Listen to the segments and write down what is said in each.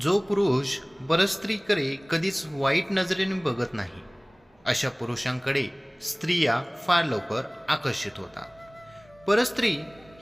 जो पुरुष परस्त्रीकडे कधीच वाईट नजरेने बघत नाही अशा पुरुषांकडे स्त्रिया फार लवकर आकर्षित होतात. परस्त्री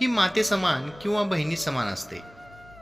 ही माते समान किंवा बहिणी समान असते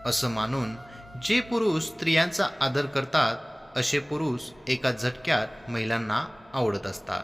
असं मानून जे पुरुष स्त्रियांचा आदर करतात असे पुरुष एका झटक्यात महिलांना आवडत असतात.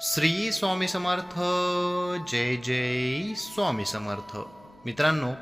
श्री स्वामी समर्थ जय जय स्वामी समर्थ. मित्रांनो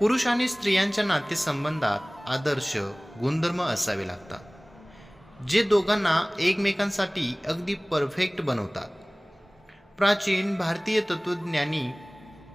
पुरुष आणि स्त्रियांच्या नातेसंबंधात आदर्श गुणधर्म असावे लागतात जे दोघांना एकमेकांसाठी अगदी परफेक्ट बनवतात. प्राचीन भारतीय तत्त्वज्ञानी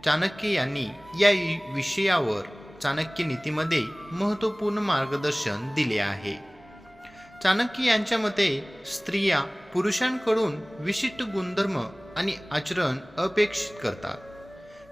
चाणक्य यांनी या विषयावर चाणक्य नीतीमध्ये महत्त्वपूर्ण मार्गदर्शन दिले आहे. चाणक्य यांच्या मते स्त्रिया पुरुषांकडून विशिष्ट गुणधर्म आणि आचरण अपेक्षित करतात.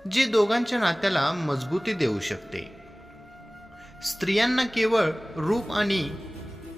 जे दोघांच्या नात्याला मजबूती देऊ शकते. स्त्रियांना केवळ रूप आणि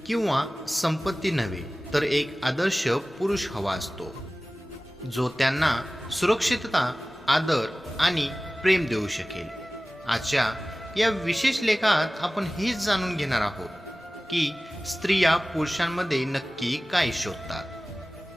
किंवा संपत्ती नव्हे तर एक आदर्श पुरुष हवा असतो जो त्यांना सुरक्षितता आदर आणि प्रेम देऊ शकेल. आजच्या या विशेष लेखात आपण हेच जाणून घेणार आहोत की स्त्रिया पुरुषांमध्ये नक्की काय शोधतात.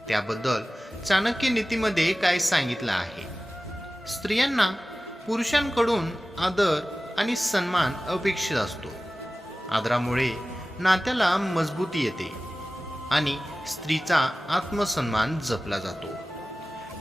त्याबद्दल चाणक्य नीतीमध्ये काय सांगितलं आहे? स्त्रियांना पुरुषांकडून आदर आणि सन्मान अपेक्षित असतो. आदरामुळे नात्याला मजबूती येते आणि स्त्रीचा आत्मसन्मान जपला जातो.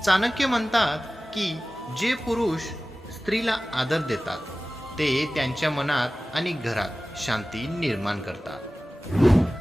चाणक्य म्हणतात की जे पुरुष स्त्रीला आदर देतात ते त्यांच्या मनात आणि घरात शांती निर्माण करतात.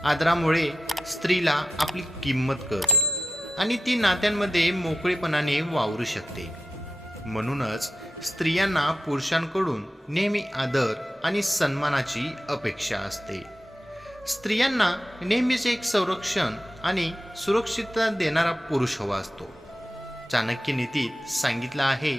आदरामुळे स्त्रीला आपली किंमत कळते आणि ती नात्यांमध्ये मोकळेपणाने वावरू शकते. म्हणूनच स्त्रियांना पुरुषांकडून नेहमी आदर आणि सन्मानाची अपेक्षा असते. स्त्रियांना नेहमीच एक संरक्षण आणि सुरक्षितता देणारा पुरुष हवा असतो. चाणक्य नीतीत सांगितलं आहे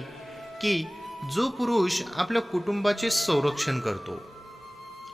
की जो पुरुष आपल्या कुटुंबाचे संरक्षण करतो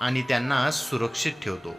आणि त्यांना सुरक्षित ठेवतो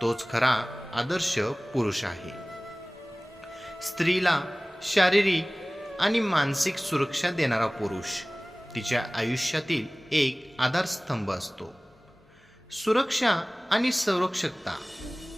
तोच खरा आदर्श पुरुष आहे. स्त्रीला शारीरिक आणि मानसिक सुरक्षा देणारा पुरुष तिच्या आयुष्यातील एक आधारस्तंभ असतो. सुरक्षा आणि संरक्षकता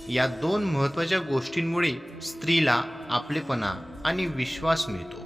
या दोन महत्त्वाच्या गोष्टींमुळे स्त्रीला आपलेपणा आणि विश्वास मिळतो.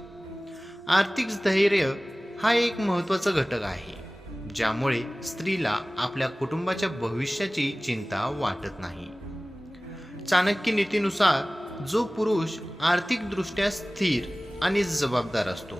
आर्थिक स्थैर्य हा एक महत्त्वाचा घटक आहे ज्यामुळे स्त्रीला आपल्या कुटुंबाच्या भविष्याची चिंता वाटत नाही. चाणक्य नीतीनुसार जो पुरुष आर्थिकदृष्ट्या स्थिर आणि जबाबदार असतो.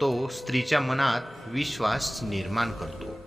तो स्त्रीच्या मनात विश्वास निर्माण करतो.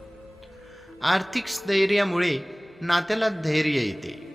आर्थिक स्थैर्यामुळे नात्याला धैर्य येते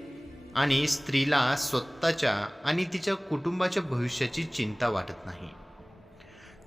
आणि स्त्रीला स्वतःच्या आणि तिच्या कुटुंबाच्या भविष्याची चिंता वाटत नाही.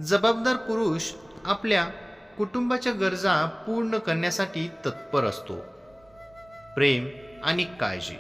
जबाबदार पुरुष आपल्या कुटुंबाच्या गरजा पूर्ण करण्यासाठी तत्पर असतो. प्रेम आणि काळजी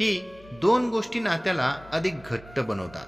ही दोन गोष्टी नात्याला अधिक घट्ट बनवतात.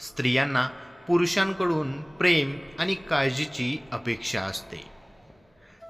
स्त्रियांना पुरुषांकडून प्रेम आणि काळजीची अपेक्षा असते.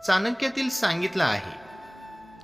चाणक्यातील सांगितलं आहे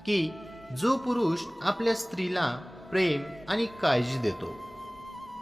की जो पुरुष आपल्या स्त्रीला प्रेम आणि काळजी देतो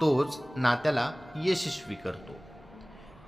तोच नात्याला यशस्वी करतो.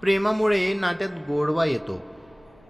प्रेमामुळे नात्यात गोडवा येतो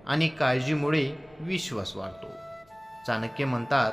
आणि काळजीमुळे विश्वास वाढतो. चाणक्य म्हणतात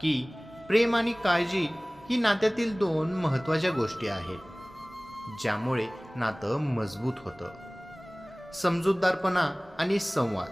की प्रेम आणि काळजी ही नात्यातील दोन महत्त्वाच्या गोष्टी आहेत. ज्यामुळे नातं मजबूत होतं. समजूतदारपणा आणि संवाद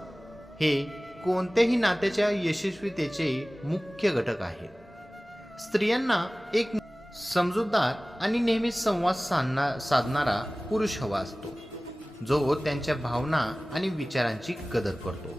हे कोणत्याही नात्याच्या यशस्वीतेचे मुख्य घटक आहेत स्त्रियांना एक समजूतदार आणि नेहमी संवाद साधना साधणारा पुरुष हवा असतो जो त्यांच्या भावना आणि विचारांची कदर करतो.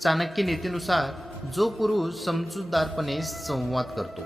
चाणक्य नीतीनुसार जो पुरुष समजूतदारपणे संवाद करतो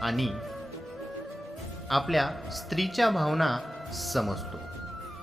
आणि आपल्या स्त्रीच्या भावना समजतो.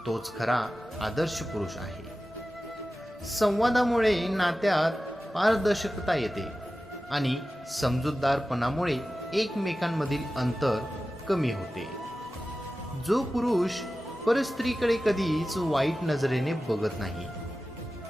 तोच खरा आदर्श पुरुष आहे. संवादामुळे नात्यात पारदर्शकता येते आणि समजूतदारपणामुळे एकमेकांमधील अंतर कमी होते. जो पुरुष परस्त्रीकडे कधीच वाईट नजरेने बघत नाही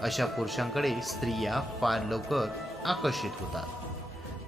अशा पुरुषांकडे स्त्रिया फार लवकर आकर्षित होतात.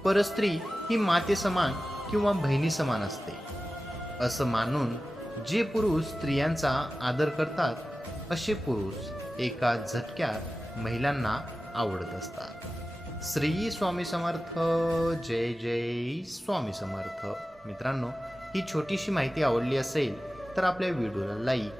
परस्त्री ही माते समान किंवा बहिणी समान असते. असं मानून जे पुरुष स्त्रियांचा आदर करतात असे पुरुष एका झटक्यात महिलांना आवडत असतात. श्री स्वामी समर्थ जय जय स्वामी समर्थ. मित्रांनो ही छोटीशी माहिती आवडली असेल तर आपल्या व्हिडिओला लाईक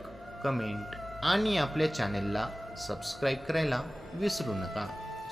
कमेंट आणि आपल्या चॅनेलला सबस्क्राईब करायला विसरू नका.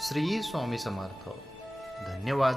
श्री स्वामी समर्थ. धन्यवाद.